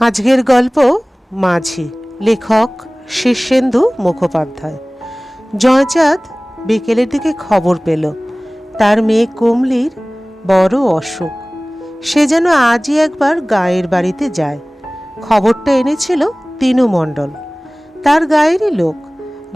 আজকের গল্প মাঝি, লেখক শীর্ষেন্দু মুখোপাধ্যায়। জয়চাঁদ বিকেলের দিকে খবর পেল, তার মেয়ে কমলির বড় অসুখ। সে যেন আজই একবার গায়ের বাড়িতে যায়। খবরটা এনেছিল তিনু মণ্ডল। তার গায়েরই লোক।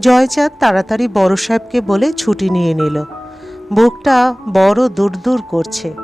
জয়চাঁদ তাড়াতাড়ি বড় সাহেবকে বলে ছুটি নিয়ে নিল। বুকটা বড় দূর দূর করছে।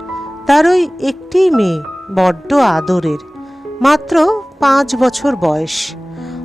তার ওই একটি মেয়ে বড্ড আদরের। মাত্র পাঁচ বছর বয়স।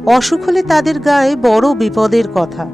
অসুখ হলে তাদের গায়ে বড় বিপদের কথা।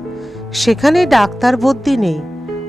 সেখানে ডাক্তার বদ্যি নেই।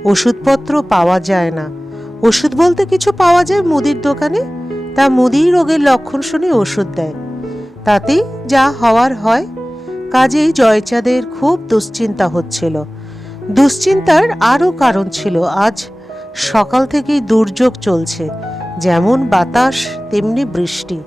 ওষুধপত্র পাওয়া যায় না। ওষুধ বলতে কিছু পাওয়া যায় মুদির দোকানে? তা মুদি রোগের লক্ষণ শুনে ওষুধ দেয়। তাতেই যা হওয়ার হয়। কাজেই জয়চাঁদের খুব দুশ্চিন্তা হচ্ছিল। দুশ্চিন্তার আরও কারণ ছিল আজ। সকাল থেকেই দুর্যোগ চলছে। যেমন বাতাস, তেমনি বৃষ্টি।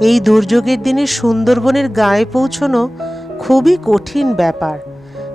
এই দুর্যোগের দিনে সুন্দরবনের গায়ে পৌঁছনো খুবই কঠিন ব্যাপার।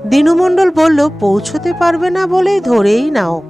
দিনুমণ্ডল বলল, পৌঁছতে পারবে না বলেই ধরেই নাও।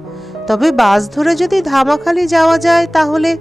তবে বাস ধরে যদি ধামাখালি যাওয়া যায়, তাহলে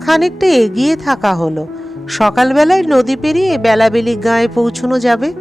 খানিকটা এগিয়ে থাকা হলো। সকালবেলায় নদী পেরিয়ে বেলাবেলি গায়ে পৌঁছানো যাবে।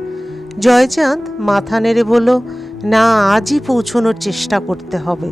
জয়চাঁদ মাথা নেড়ে বলল, না, আজই পৌঁছানোর চেষ্টা করতে হবে।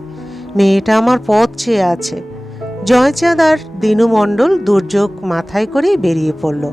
মেয়েটা আমার পথ চেয়ে আছে। জয়চাঁদ আর দিনু মণ্ডল দুর্যোগ মাথায় করেই বেরিয়ে পড়ল।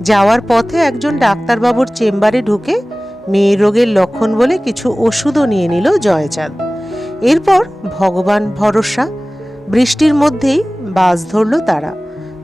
যাওয়ার পথে একজন ডাক্তারবাবুর চেম্বারে ঢুকে মেয়ের রোগের লক্ষণ বলে কিছু ওষুধও নিয়ে নিল জয়চাঁদ। এরপর ভগবান ভরসা, বৃষ্টির মধ্যেই বাস ধরল তারা।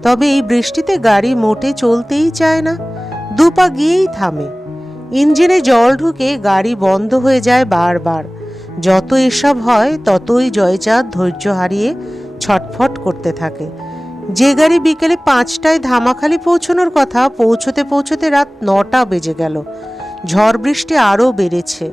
তবে এই বৃষ্টিতে গাড়ি মোটে চলতেই চায় না, দুপা গিয়েই থামে। ইঞ্জিনে জল ঢুকে গাড়ি বন্ধ হয়ে যায় বারবার। যত এসব হয়, ততই জয়চাঁদ ধৈর্য হারিয়ে ছটফট করতে থাকে। যে গাড়ি বিকেলে পাঁচটায় ধামাখালি পৌঁছানোর কথা পৌঁছতে পৌঁছতে রাত নটা বেজে গেল। ঝড় বৃষ্টি আরও বেড়েছে।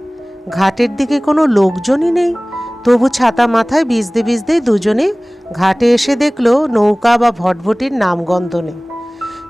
ঘাটের দিকে কোনো লোকজনই নেই। তবু ছাতা মাথায় ভিজতে ভিজতে দুজনে ঘাটে এসে দেখল নৌকা বা ভটভটির নামগন্ধ নেই।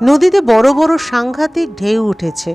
নদীতে বড় বড় সাংঘাতিক ঢেউ উঠেছে।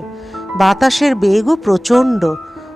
বাতাসের বেগও প্রচণ্ড।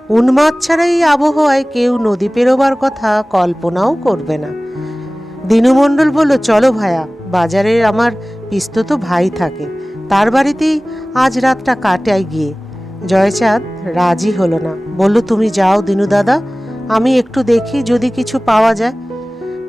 উন্মাদ ছাড়া এই আবহাওয়ায় কেউ নদী পেরোবার কথা কল্পনাও করবে না। দিনুমণ্ডল বলল, চলো ভায়া বাজারে আমার পিস্তত ভাই থাকে। তার বাড়িতেই আজ রাতটা কাটায় গিয়ে। জয়চাঁদ রাজি হলো না। বলল, তুমি যাও দিনু দাদা, আমি একটু দেখি যদি কিছু পাওয়া যায়।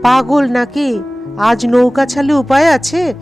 পাগল নাকি? আজ নৌকা ছালে উপায় আছে?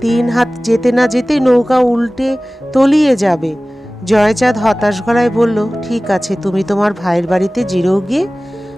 তিন হাত যেতে না যেতে নৌকা উল্টে তলিয়ে যাবে। জয়চাঁদ হতাশ গলায় বলল, ঠিক আছে, তুমি তোমার ভাইয়ের বাড়িতে জিরেও গিয়ে।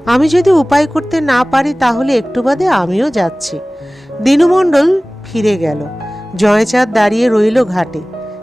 আমি যদি উপায় করতে না পারি তাহলে একটু বাদে আমিও যাচ্ছি। দিনুমণ্ডল ফিরে গেল। জয়চাঁদ দাঁড়িয়ে রইল ঘাটে।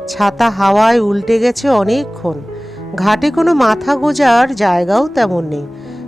ছাতা হাওয়ায় উল্টে গেছে অনেকক্ষণ। ঘাটে কোনো মাথা গোজার জায়গাও তেমন নেই।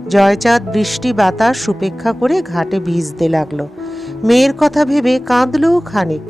জয়চাঁদ বৃষ্টি, বাতাস উপেক্ষা করে ঘাটে ভিজতে লাগল। মেয়ের কথা ভেবে কাঁদলেও খানিক।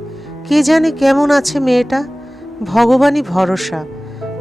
কে জানে কেমন আছে মেয়েটা? ভগবানই ভরসা।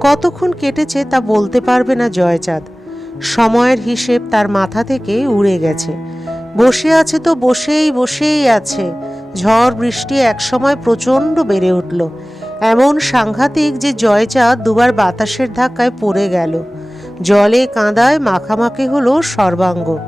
কতক্ষণ কেটেছে তা বলতে পারবে না জয়চাঁদ। সময়ের হিসেব তার মাথা থেকে উড়ে গেছে। বসে আছে তো বসেই বসেই আছে। ঝড় বৃষ্টি একসময় প্রচণ্ড বেড়ে উঠল। এমন সাংঘাতিক যে জয়চাঁদ দুবার বাতাসের ধাক্কায় পড়ে গেল। জলে কাঁদায় মাখামাখি হলো সর্বাঙ্গ।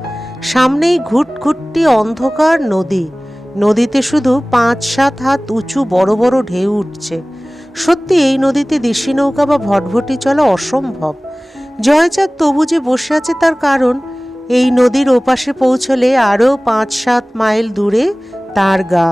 সামনেই ঘুটঘুটটি অন্ধকার নদী। নদীতে শুধু পাঁচ সাত হাত উঁচু বড় বড় ঢেউ উঠছে। সত্যি এই নদীতে দেশি নৌকা বা ভটভটি চলা অসম্ভব। জয়চাঁদ তবু যে বসে আছে তার কারণ, এই নদীর ওপাশে পৌঁছলে আরও পাঁচ সাত মাইল দূরে তার গা।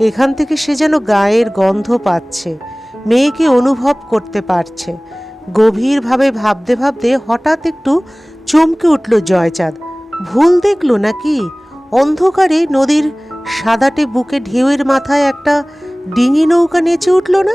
এখান থেকে সে যেন গায়ের গন্ধ পাচ্ছে, মেয়েকে অনুভব করতে পারছে। গভীরভাবে ভাবতে ভাবতে হঠাৎ একটু চমকে উঠল জয়চাঁদ। ভুল দেখল নাকি? অন্ধকারে নদীর সাদাটে বুকে ঢেউয়ের মাথায় একটা ডিঙি নৌকা নেচে উঠল না?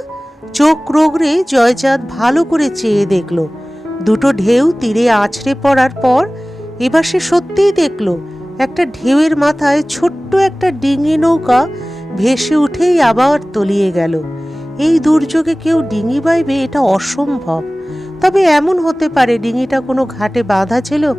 চোখ রোগড়ে জয়চাঁদ ভালো করে চেয়ে দেখল। দুটো ঢেউ তীরে আছড়ে পড়ার পর এবার সে সত্যিই দেখল, একটা ঢেউয়ের মাথায় ছোট্ট একটা ডিঙি নৌকা ভেসে উঠেই আবার তলিয়ে গেল। এই দুর্যোগে কেউ ডিঙি বাইবে এটা অসম্ভব। তবে এমন হতে পারে ডিঙিটা কোনো ঘাটে বাঁধা ছিল,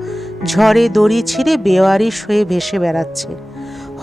ঝড়ে দড়ি ছিঁড়ে বেওয়ারিশ হয়ে ভেসে বেড়াচ্ছে।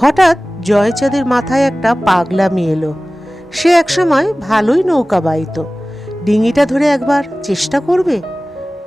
হঠাৎ জয়চাঁদের মাথায় একটা পাগলামি এলো। সে একসময় ভালোই নৌকা বাইত। ডিঙিটা ধরে একবার চেষ্টা করবে?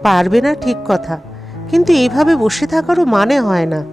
পারবে না ঠিক কথা। কিন্তু এইভাবে বসে থাকারও মানে হয় না।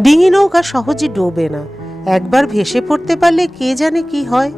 ডিঙি নৌকা সহজে ডোবে না। একবার ভেসে পড়তে পারলে কে জানে কি হয়?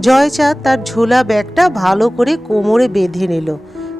জয়চাঁদ তার ঝোলা ব্যাগটা ভালো করে কোমরে বেঁধে নিল।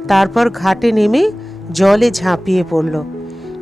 তারপর ঘাটে নেমে জলে ঝাঁপিয়ে পড়ল।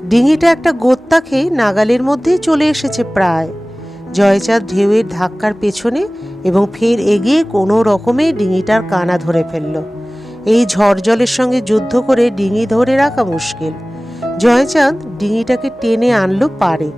ডিঙিটা একটা গোত্তা খেয়ে নাগালের মধ্যেই চলে এসেছে প্রায়। জয়চাঁদ ঢেউয়ের ধাক্কার পেছনে এবং ফের এগিয়ে কোনো রকমে ডিঙিটার কানা ধরে ফেলল। এই ঝড় জলের সঙ্গে যুদ্ধ করে ডিঙি ধরে রাখা মুশকিল। জয়চাঁদ ডিঙিটাকে টেনে আনলো পারে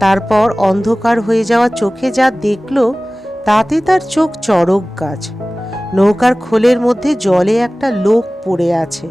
তারপর অন্ধকার হয়ে যাওয়া চোখে যা দেখল, তাতে তার চোখ চড়ক গাছ। নৌকার খোলের মধ্যে জলে একটা লোক পড়ে আছে।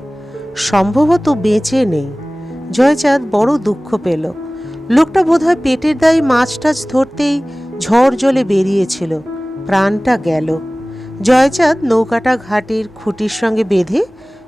সম্ভবত বেঁচে নেই। জয়চাঁদ বড় দুঃখ পেল। লোকটা বোধহয় পেটের দায়ী মাছ টাছ ধরতেই ঝড় জলে বেরিয়েছিল। প্রাণটা গেল। জয়চাঁদ নৌকাটা ঘাটের খুঁটির সঙ্গে বেঁধে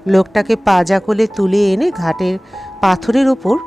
লোকটাকে পাজা কোলে তুলে এনে ঘাটের পাথরের ওপর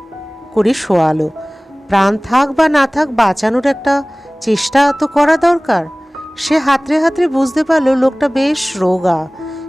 করে শোয়ালো। প্রাণ থাক বা না থাক, বাঁচানোর একটা চেষ্টা তো করা দরকার। সে হাতরে হাতরে বুঝতে পারল লোকটা বেশ রোগা,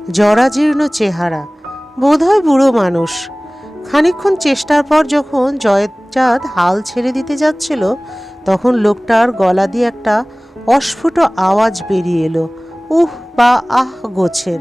জরাজীর্ণ চেহারা, বোধহয় বুড়ো মানুষ। খানিকক্ষণ চেষ্টার পর যখন জয়চাঁদ হাল ছেড়ে দিতে যাচ্ছিল, তখন লোকটার গলা দিয়ে একটা অস্ফুট আওয়াজ বেরিয়ে এলো। উহ, বা আহ, গোছের।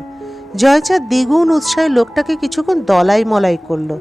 জয়চাঁদ দ্বিগুণ উৎসাহে লোকটাকে কিছুক্ষণ দলাই মলাই করল।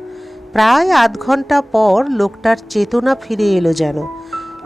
প্রায় আধ ঘণ্টা পর লোকটার চেতনা ফিরে এলো যেন।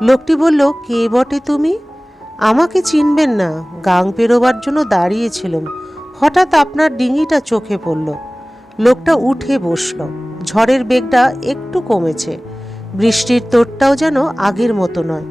লোকটি বলল, কে বটে তুমি? আমাকে চিনবেন না। গাং পেরোবার জন্য দাঁড়িয়েছিলাম। হঠাৎ আপনার ডিঙিটা চোখে পড়ল। লোকটা উঠে বসল। ঝড়ের বেগটা একটু কমেছে। বৃষ্টির তোরটাও যেন আগের মতো নয়।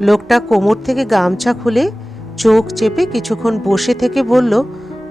লোকটা কোমর থেকে গামছা খুলে চোখ চেপে কিছুক্ষণ বসে থেকে বলল,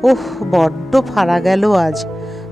ওহ, বড্ড ফাড়া গেল আজ।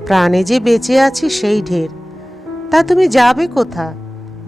প্রাণে যে বেঁচে আছি সেই ঢের। তা তুমি যাবে কোথা?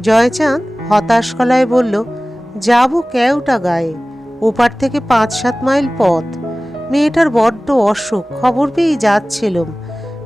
জয়চাঁদ হতাশ গলায় বলল, যাব কেউটা গায়ে। ওপার থেকে পাঁচ সাত মাইল পথ। মেয়েটার বড্ড অসুখ, খবর পেয়েই যাচ্ছিলাম।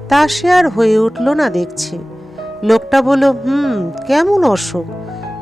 তা সে আর হয়ে উঠল না দেখছি। লোকটা বলল, হুম, কেমন অসুখ?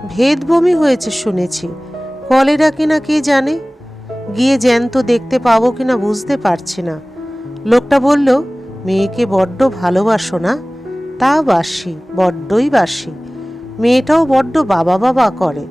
ভেদ বমি হয়েছে শুনেছি। কলেরা কিনা কে জানে? গিয়ে জ্যান্ত দেখতে পাবো কিনা বুঝতে পারছি না। লোকটা বলল, মেয়েকে বড্ড ভালোবাসো না? তা বাসি, বড্ডই বাসি। মেয়েটাও বড্ড বাবা বাবা করে।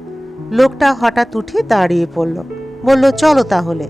লোকটা হঠাৎ উঠে দাঁড়িয়ে পড়ল, বলল, চলো তাহলে।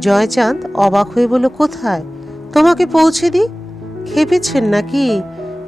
জয়চাঁদ অবাক হয়ে বলল, কোথায়? তোমাকে পৌঁছে দিই? খেপেছেন নাকি?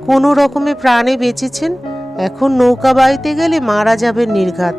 কোনো রকমে প্রাণে বেঁচেছেন? এখন নৌকা বাইতে গেলে মারা যাবে নির্ঘাত।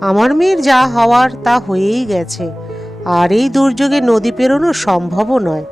আমার মেয়ের যা হওয়ার তা হয়েই গেছে। আর এই দুর্যোগে নদী পেরোনো সম্ভবও নয়।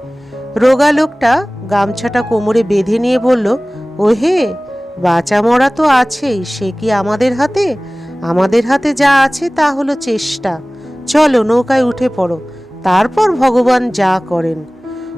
রোগা লোকটা গামছাটা কোমরে বেঁধে নিয়ে বলল, ওহে, বাঁচা মরা তো আছেই, সে কি আমাদের হাতে? আমাদের হাতে যা আছে তা হলো চেষ্টা। চলো নৌকায় উঠে পড়ো, তারপর ভগবান যা করেন।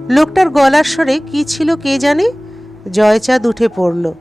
লোকটার গলার স্বরে কি ছিল কে জানে? জয়চাঁদ উঠে পড়ল।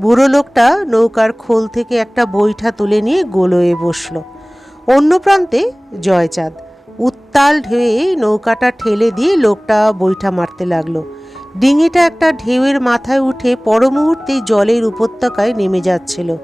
বুড়ো লোকটা নৌকার খোল থেকে একটা বৈঠা তুলে নিয়ে গোলয়ে বসল। অন্য প্রান্তে জয়চাঁদ। উত্তাল ঢেউয়ে নৌকাটা ঠেলে দিয়ে লোকটা বৈঠা মারতে লাগল। ডিঙিটা একটা ঢেউয়ের মাথায় উঠে পর মুহূর্তেই জলের উপত্যকায় নেমে যাচ্ছিল।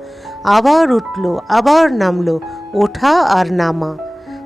আবার উঠল, আবার নামলো, ওঠা আর নামা।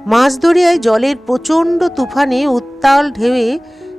মাঝদরিয়ায় জলের প্রচণ্ড তুফানে উত্তাল ঢেউয়ে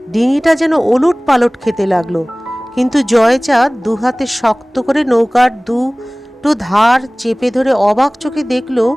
ডিঙিটা যেন ওলট পালট খেতে লাগল। কিন্তু জয়চাঁদ দু হাতে শক্ত করে নৌকার দুটো ধার চেপে ধরে অবাক চোখে দেখল,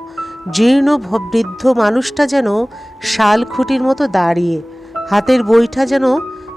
জীর্ণ বৃদ্ধ মানুষটা যেন শালখুটির মতো দাঁড়িয়ে। হাতের বইটা যেন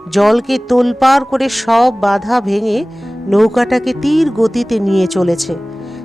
জলকে তোলপাড় করে সব বাধা ভেঙে নৌকাটাকে তীর গতিতে নিয়ে চলেছে।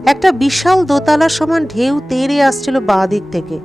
একটা বিশাল দোতলা সমান ঢেউ তেড়ে আসছিল বাঁ দিক থেকে।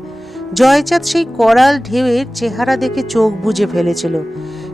জয়চাঁদ সেই করাল ঢেউয়ের চেহারা দেখে চোখ বুজে ফেলেছিল।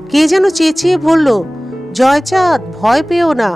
কে যেন চেঁচিয়ে বলল, জয়চাঁদ, ভয় পেও না।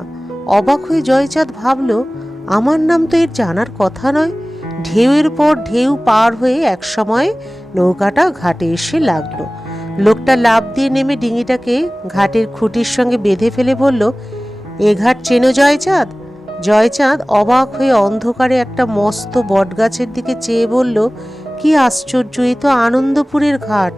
অবাক হয়ে জয়চাঁদ ভাবল, আমার নাম তো এর জানার কথা নয়। ঢেউয়ের পর ঢেউ পার হয়ে একসময় নৌকাটা ঘাটে এসে লাগল। লোকটা লাফ দিয়ে নেমে ডিঙিটাকে ঘাটের খুঁটির সঙ্গে বেঁধে ফেলে বলল, এ ঘাট চেনো জয়চাঁদ? জয়চাঁদ অবাক হয়ে অন্ধকারে একটা মস্ত বটগাছের দিকে চেয়ে বলল, কি আশ্চর্য, এ তো আনন্দপুরের ঘাট।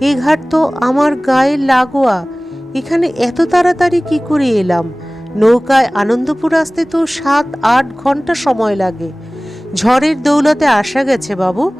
এ ঘাট তো আমার গায়ে লাগোয়া। এখানে এত তাড়াতাড়ি কি করে এলাম? নৌকায় আনন্দপুর আসতে তো সাত আট ঘণ্টা সময় লাগে। ঝড়ের দৌলতে আসা গেছে বাবু।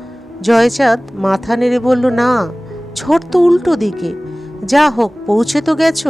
জয়চাঁদ মাথা নেড়ে বলল, না, ঝড় তো উল্টো দিকে। যা হোক, পৌঁছে তো গেছ।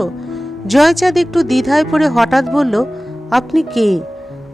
জয়চাঁদ একটু দ্বিধায় পড়ে হঠাৎ বলল, আপনি কে?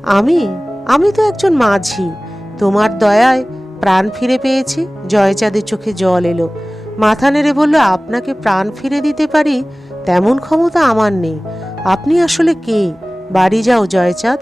আমি? আমি তো একজন মাঝি। তোমার দয়ায় প্রাণ ফিরে পেয়েছি। জয়চাঁদের চোখে জল এলো। মাথা নেড়ে বলল, আপনাকে প্রাণ ফিরে দিতে পারি? তেমন ক্ষমতা আমার নেই। আপনি আসলে কে? বাড়ি যাও জয়চাঁদ।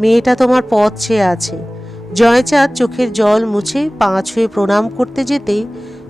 মেয়েটা তোমার পথ চেয়ে আছে। জয়চাঁদ চোখের জল মুছে পা ছুঁয়ে প্রণাম করতে যেতেই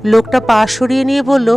লোকটা পা সরিয়ে নিয়ে বলল,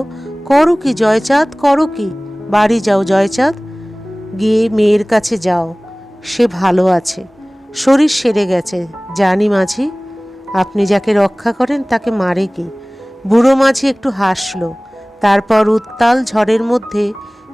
করো কি জয়চাঁদ, করো কি? বাড়ি যাও জয়চাঁদ। গিয়ে মেয়ের কাছে যাও, সে ভালো আছে। শরীর সেরে গেছে। জানি মাঝি, আপনি যাকে রক্ষা করেন তাকে মারে কি বুড়ো মাঝি একটু হাসল। তারপর উত্তাল ঝড়ের মধ্যে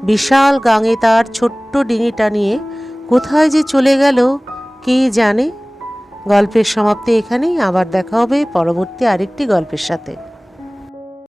বিশাল গাঙে তার ছোট্ট ডিঙিটা নিয়ে কোথায় যে চলে গেল কে জানে? গল্পের সমাপ্তি এখানেই। আবার দেখা হবে পরবর্তী আরেকটি গল্পের সাথে।